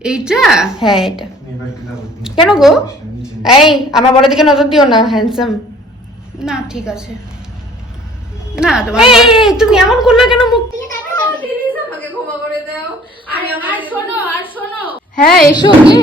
এইটা? হ্যাঁ এটা কেন গো? এই আমার বড় দিকে নজর দিও না হ্যান্ডসাম না ঠিক আছে। না তোমার এই এই, এই, তুমি এমন করলে কেন মুখ আর আর শোনো আর শোনো। হ্যাঁ এসো কে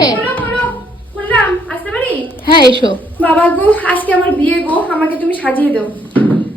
বললাম আসতে পারি? হ্যাঁ এসো। বাবা গো আজকে আমার বিয়ে গো আমাকে তুমি সাজিয়ে দাও।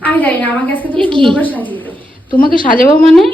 আমি জানি না আমাকে আজকে তুমি কি? সুন্দর করে সাজিয়ে দাও। তোমাকে সাজাবো মানে?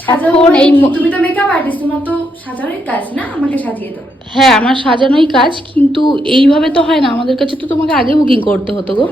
সাজাবো এই মানে? ম- তুমি তো মেকআপ আর্টিস্ট তোমার তো সাজানোর কাজ না? আমাকে সাজিয়ে দাও হ্যাঁ আমার সাজানোই কাজ কিন্তু এইভাবে তো হয় না। আমাদের কাছে তো তোমাকে আগে বুকিং করতে হতো গো।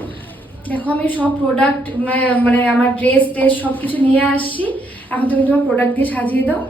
দেখো আমি সব প্রোডাক্ট মানে আমার ড্রেস ট্রেস সব কিছু নিয়ে আসছি। এখন তুমি তোমার প্রোডাক্ট দিয়ে সাজিয়ে দাও।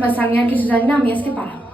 বাস আমি আর কিছু জানি না আমি আজকে পালাবো।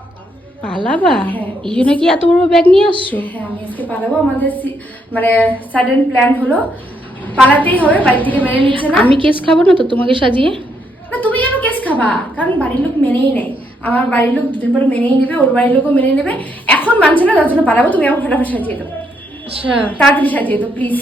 পালাবা? হ্যাঁ। এই জন্য কি এত বড় ব্যাগ নিয়ে আসছো? হ্যাঁ আমি আজকে পালাবো। আমাদের মানে সাডেন প্ল্যান হলো পালাতেই হবে বাড়ি থেকে মেনে নিচ্ছে না। আমি কেস খাব না তো তোমাকে সাজিয়ে? খাবা কারণ বাড়ির লোক মেনেই নেয়। আমার বাড়ির লোক দুদিন পরে মেনেই নেবে ওর বাড়ির লোকও মেনে নেবে। এখন মানছে না তার জন্য পালাবো তুমি আমার ফটাফট সাজিয়ে দাও। আচ্ছা। তাড়াতাড়ি সাজিয়ে দাও প্লিজ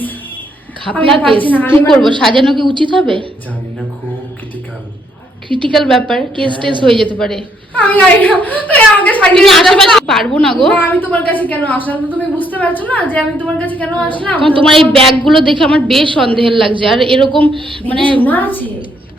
ঘাপলা আমি কেস। কি করব সাজানো কি উচিত হবে? জানি না খুব ক্রিটিক্যাল ক্রিটিক্যাল ব্যাপার কেস টেস হয়ে। যেতে পারে। আমি জানি না তুমি আমাকে সাজিয়ে। আশেপাশে পারব না গো? আমি তোমার কাছে কেন আসলাম? তো তুমি বুঝতে পারছ না যে আমি তোমার কাছে কেন আসলাম? কারণ তোমার এই ব্যাগগুলো দেখে আমার বেশ সন্দেহের লাগছে আর এরকম মানে শোনা আছে।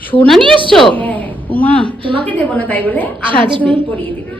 সোনা নিয়ে এসছো? হ্যাঁ। উমা। তোমাকে দেবো না তাই বলে আমাকে তুমি পরিয়ে দিবে।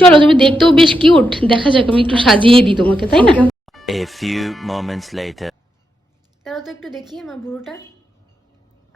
চলো তুমি দেখতেও বেশ কিউট দেখা যাক আমি একটু সাজিয়ে দিই তোমাকে তাই না? A few moments later. তাহলে তো একটু দেখি আমার বুড়োটা।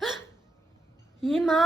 ই মা।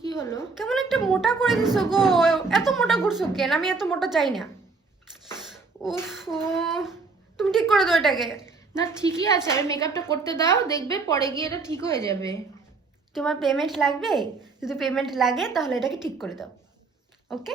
কি হলো? কেমন একটা মোটা করে দিছো গো। এত মোটা করছ কেন? আমি এত মোটা চাই না। উফ তুমি ঠিক করে দাও এটাকে। না ঠিকই আছে। আমি মেকআপটা করতে দাও দেখবে পরে গিয়ে এটা ঠিক হয়ে যাবে। তোমার পেমেন্ট লাগবে? যদি পেমেন্ট লাগে তাহলে এটাকে ঠিক করে দাও। ওকে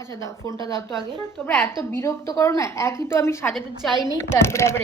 আচ্ছা দাও ফোনটা দাও তো আগে। তোমরা এত বিরক্ত করো না একই তো আমি সাজাতে চাইনি তারপরে আবার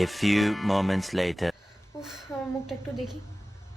A few moments later. উফ আমার মুখটা একটু দেখি।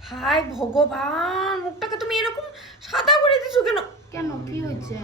হাই ভগবান মুখটাকে তুমি এরকম সাদা করে দিছো কেন? কেন? কি হয়েছে?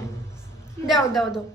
দাও দাও দাও।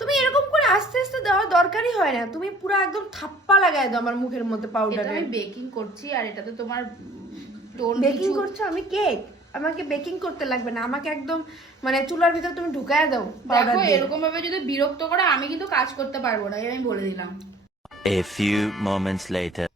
তুমি এরকম করে আস্তে আস্তে দেওয়া দরকারই হয় না। তুমি পুরো একদম থাপ্পা লাগায় দাও আমার মুখের মধ্যে পাউডার আমি বেকিং করছি আর এটা তো তোমার বেকিং করছ? আমি কেক আমাকে বেকিং করতে লাগবে না। আমাকে একদম মানে চুলার ভিতর তুমি ঢুকায় দাও দেখো এরকম ভাবে যদি বিরক্ত করে আমি কিন্তু কাজ করতে পারব না আমি বলে দিলাম। A few moments later.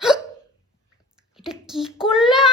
এটা কি করলা?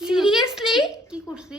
সিরিয়াসলি কি করছি?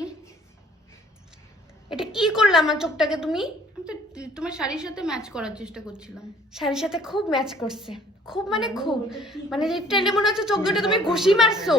এটা কি করলা আমার চোখটাকে তুমি? তো তোমার শাড়ির সাথে ম্যাচ করার চেষ্টা করছিলাম শাড়ির সাথে খুব ম্যাচ করছে খুব মানে খুব মানে লিটারালি মনে হচ্ছে চোখ দুটো তুমি ঘুষি মারছো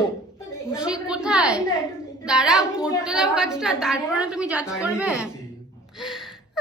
খুশি কোথায় দাঁড়াও করতে দাও কাজটা তারপরে না তুমি জাজ করবে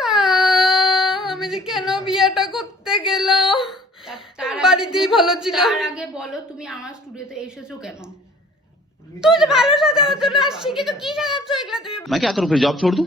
আহ, আমি যে কেন বিয়েটা করতে গেলাম তার- তার আগে বাড়িতেই তুমি- ভালো ছিল। তার আগে বলো তুমি আমার স্টুডিওতে এসেছো কেন তুমি যে ভালো সাজাবার জন্য আসছি কিন্তু কি সাজাচ্ছ এগুলা তুমি मैं क्या करूं फिर जॉब छोड़ दूं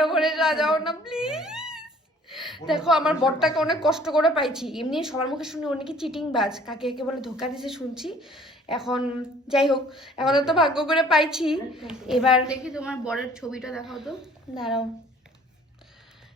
ভালো করে সাজাও না প্লিজ দেখো আমার বরটাকে অনেক কষ্ট করে পাইছি। এমনি সবার মুখে শুনি ও নাকি চিটিং বাজ। কাকে একে বলে ধোকা দিছে শুনছি। এখন যাই হোক এখন তো ভাগ্য করে পাইছি। এবার দেখি তোমার বরের ছবিটা দেখাও তো। দাঁড়াও।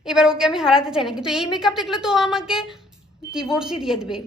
এবার ওকে আমি হারাতে চাই না কিন্তু এই মেকআপ দেখলে তো আমাকে ডিভোর্সই দিয়ে দেবে।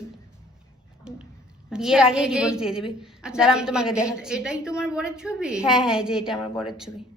বিয়ের আগে এই- ডিভোর্স দিয়ে দেবে। আচ্ছা দাঁড়া আমি তোমাকে দেখাচ্ছি। এটাই তোমার বরের ছবি? হ্যাঁ হ্যাঁ যে এটা আমার বরের ছবি।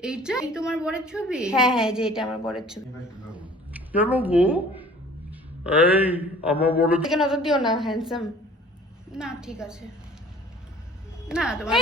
এইটা? এই তোমার বরের ছবি? হ্যাঁ হ্যাঁ যে এটা আমার বরের ছবি। কেন গো? এই আমার বড় দিকে নজর দিও না হ্যান্ডসাম না ঠিক আছে। না তোমার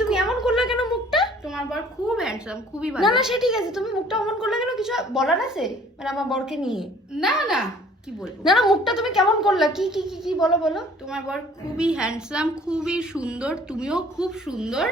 তুমি এমন করলে কেন মুখটা? তোমার বর খুব হ্যান্ডসাম খুবই ভালো। না সে ঠিক আছে তুমি মুখটা অমন করলে কেন? কিছু বলার আছে? মানে আমার বরকে নিয়ে। না না কি বলব? না না মুখটা তুমি কেমন করলা? কি কি কি কি বলো বলো। তোমার বর খুবই হ্যান্ডসাম খুবই সুন্দর তুমিও খুব সুন্দর।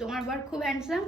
তোমার বর খুব হ্যান্ডসাম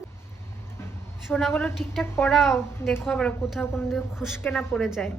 সোনাগুলো ঠিকঠাক পড়াও। দেখো আবার কোথাও কোনো দিকে খুশকে না পড়ে যায়।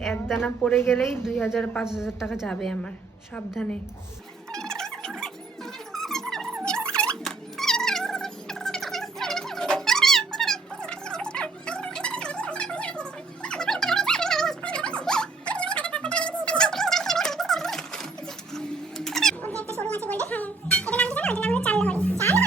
এক- দানা পড়ে গেলেই দুই হাজার পাঁচ হাজার টাকা যাবে আমার সাবধানে।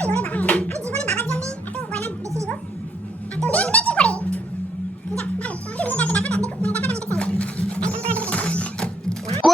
को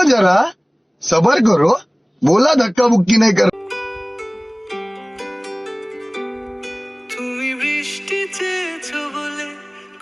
जरा सबर करो बोला धक्का बुक्की नहीं कर। তুমি বৃষ্টি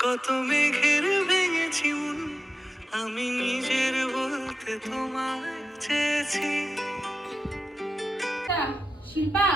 কত মেঘের ভেঙেছি মন। আমি নিজের বলতে তোমায় চেয়েছি। শিল্পা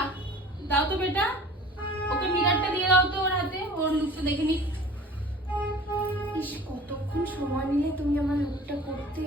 দাও তো বেটা। ওকে মিরারটা দিয়ে দাও তো ওর হাতে ওর লুকটা দেখে কতক্ষণ সময় নিলে তুমি আমার লুকটা করতে?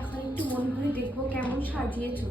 এখন একটু মন ভরে দেখব কেমন সাজিয়েছো।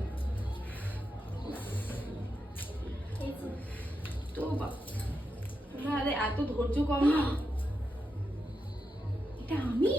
তো তোমরা এত ধৈর্য কম না? এটা আমি?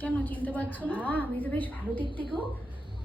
কেন চিনতে পারছ না? আমি তো বেশ ভালো দেখতে গো।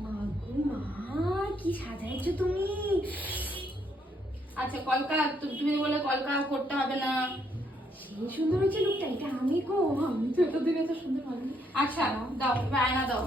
মা গো মা কি সাজাইছো তুমি? আচ্ছা কলকা তুমি বলে কলকা করতে হবে না। সুন্দর হয়েছে লুকটা এটা আমি গো আমি তো এতদিন এত সুন্দর পারিনি আচ্ছা দাও এবার আয়না দাও।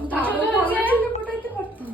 ফোটাইতে পারতাম।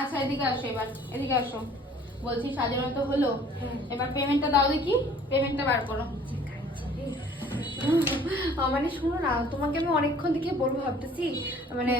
আচ্ছা এদিকে আসো এবার এদিকে আসো। বলছি সাজানো তো হলো। হ্যাঁ। এবার পেমেন্টটা দাও দেখি পেমেন্টটা বার করো। মানে শোনো না তোমাকে আমি অনেকক্ষণ থেকে বলব ভাবতেছি মানে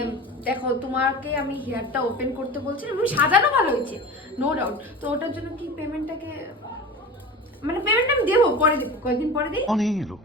দেখো তোমাকে আমি হেয়ারটা ওপেন করতে বলছিলাম সাজানো ভালো হয়েছে নো ডাউট তো ওটার জন্য কি পেমেন্টটাকে মানে পেমেন্টটা আমি দেবো পরে দেবো কয়েকদিন পরে দিই कौन है ये लोग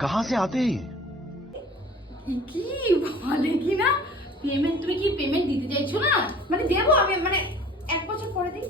कहां से आते हैं ये? কি বলে কি না পেমেন্ট তুমি কি পেমেন্ট দিতে চাইছো না মানে দেবো আমি মানে এক বছর পরে দিই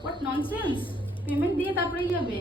হোয়াট ননসেন্স পেমেন্ট দিয়ে তারপরেই যাবে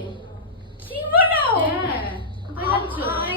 কি বলো হ্যাঁ কোথায় যাচ্ছ? আ- আ,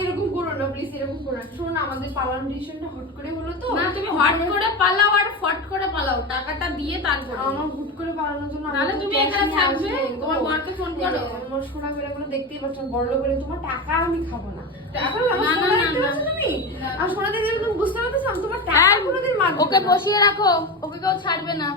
এরকম করো না প্লিজ এরকম করো না। শোনো আমাদের পালানো ডিসিশনটা হট করে হলো তো। না তুমি হট করে পালাও আর ফট করে পালাও। টাকাটা দিয়ে তারপরে। আমার হুট করে পালানোর জন্য তুমি থাকবে, তোমার বরকে ফোন করো। আমার সোনা গুলো দেখতেই পাচ্ছ বড় করে তোমার টাকা আমি খাব না। টাকা না, না, না, না। তুমি? না। আর সোনা তুমি বুঝতে পারতেছো? তোমার টাকা হ্যাঁ, কোনোদিন ওকে বসিয়ে রাখো। ওকে কেউ ছাড়বে না।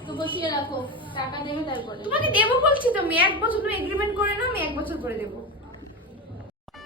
ওকে বসিয়ে রাখো। টাকা দেবে তারপরে। তোমাকে দেবো বলছি তো আমি এক বছর তুমি এগ্রিমেন্ট করে নাও আমি এক বছর করে দেবো।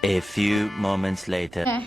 A few moments later. হ্যাঁ।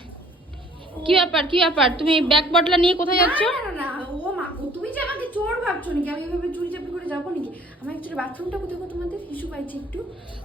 কি ব্যাপার কি ব্যাপার? তুমি ব্যাগ বটলা নিয়ে কোথায় যাচ্ছ? না, না, না, ও মা গো, তুমি যে আমাকে চোর ভাবছ নাকি? আমি এভাবে চুরি চাপি করে যাব নাকি? আমার একচুয়ালি বাথরুমটা কোথায় গো তোমাদের? ইস্যু পাইছি একটু।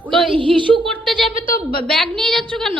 ওই- তো হিসু করতে যাবে তো ব্যাগ নিয়ে যাচ্ছ কেন?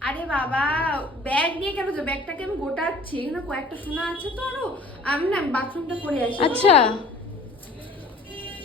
আরে বাবা ব্যাগ নিয়ে কেন তো ব্যাগটাকে আমি গোটাচ্ছি। এখানে কয়েকটা সোনা আছে তো আরও। আমি না বাথরুমটা করে আসি। আচ্ছা।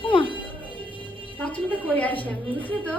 ওমা। বাথরুমটা করে আসি আমি বুঝলি তো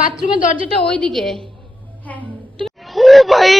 বাথরুমের দরজাটা ওই দিকে হ্যাঁ হ্যাঁ ओ भाई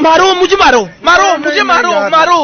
मारो मुझे मारो मारो मुझे मारो मारो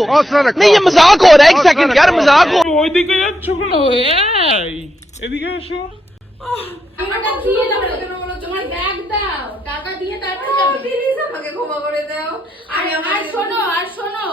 नहीं ये मजाक हो रहा है एक सेकंड यार मजाक हो ওইদিকে যাচ্ছ কেন এই এদিকে এসো টাকাটা দিয়ে দাও তোমার ব্যাগ দাও টাকা দিয়ে তারপরে যাবে প্লিজ আমাকে ক্ষমা করে দাও আর আরে আর আমার শোনো আর শোনো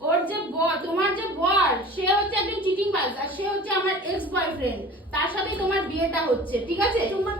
ওর যে বর তোমার যে বর সে হচ্ছে একজন চিটিং বাজ আর সে হচ্ছে আমার এক্স বয়ফ্রেন্ড তার সাথে তোমার বিয়েটা হচ্ছে ঠিক আছে? তোমার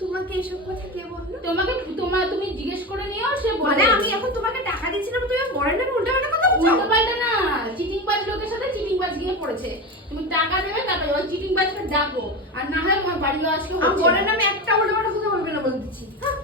তোমাকে এইসব কথা কে বলল? তোমাকে তোমার তুমি জিজ্ঞেস করে নিও সে মানে বলে আমি এখন তোমাকে টাকা দিচ্ছিলাম তুমি বরের নামে উল্টা পাল্টা কথা বলছো? উল্টো পাল্টা না চিটিং বাজ লোকের সাথে চিটিং বাজ গিয়ে পড়েছে। তুমি টাকা দেবে তারপরে ওই চিটিং বাজকে ডাকো। আর না হয় তোমার বাড়িও আজকে আমার হচ্ছে বরের না। নামে একটা উল্টা পাল্টা কথা বলবে না বলে দিচ্ছি। হ্যাঁ,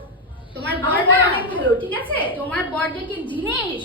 তোমার বর বর না। অনেক ভালো ঠিক আছে? তোমার বর যে কি জিনিস?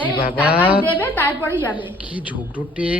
কি বাবা? দেবে তারপরে যাবে। কি ঝগড়টে?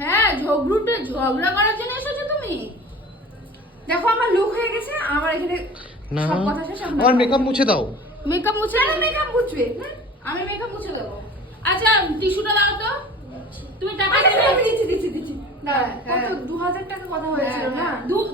হ্যাঁ ঝগড়টে ঝগড়া করার জন্য এসেছ তুমি? দেখো আমার লুক হয়ে গেছে আমার এখানে না। আমার মেকআপ মুছে দাও। মেকআপ মুছে না মেকআপ মুছবে। আমি মেকআপ মুছে দেবো। আচ্ছা টিস্যুটা দাও তো। তুমি টাকা আচ্ছা, দিচ্ছি দিচ্ছি দিচ্ছি। না হ্যাঁ। কত? 2000 টাকা কথা হ্যাঁ, হয়েছিল না? হ্যাঁ। 2000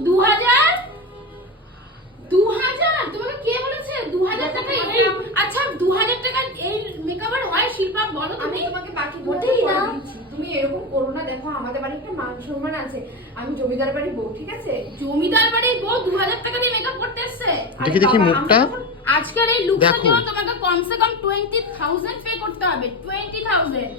এরকম করো না। দেখো আমাদের বাড়ি একটা মান সম্মান আছে। আমি জমিদার বাড়ির বউ ঠিক আছে? জমিদার বাড়ির বউ দু হাজার টাকা দিয়ে মেকআপ করতে এসছে? দেখি দেখি মুখটা। আজকের এই লুকটার জন্য তোমাকে কমসে কম টোয়েন্টি থাউজেন্ড পে করতে হবে। টোয়েন্টি থাউজেন্ড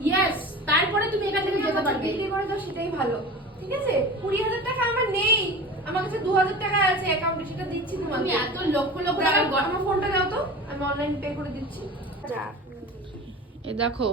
ইয়েস তারপরে তুমি এখান থেকে যেতে পারবে। বিক্রি করে দাও সেটাই ভালো। ঠিক আছে? কুড়ি হাজার টাকা আমার নেই। আমার কাছে দু হাজার টাকা আছে অ্যাকাউন্টে সেটা দিচ্ছি তোমাকে। এত লক্ষ লক্ষ গয়না- আমার ফোনটা দাও তো। আমি অনলাইন পে করে দিচ্ছি। যা এ দেখো,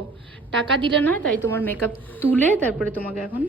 টাকা দিলে না তাই তোমার মেকআপ তুলে তারপরে তোমাকে এখন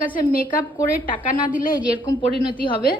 কাছে মেকআপ করে টাকা না দিলে যে এরকম পরিণতি হবে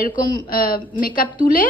এরকম মেকআপ তুলে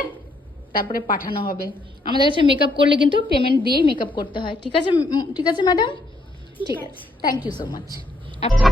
তারপরে পাঠানো হবে। আমাদের কাছে মেকআপ করলে কিন্তু পেমেন্ট দিয়েই মেকআপ করতে হয়, ঠিক আছে ঠিক আছে ম্যাডাম ঠিক আছে থ্যাংক ইউ সো মাচ আপনার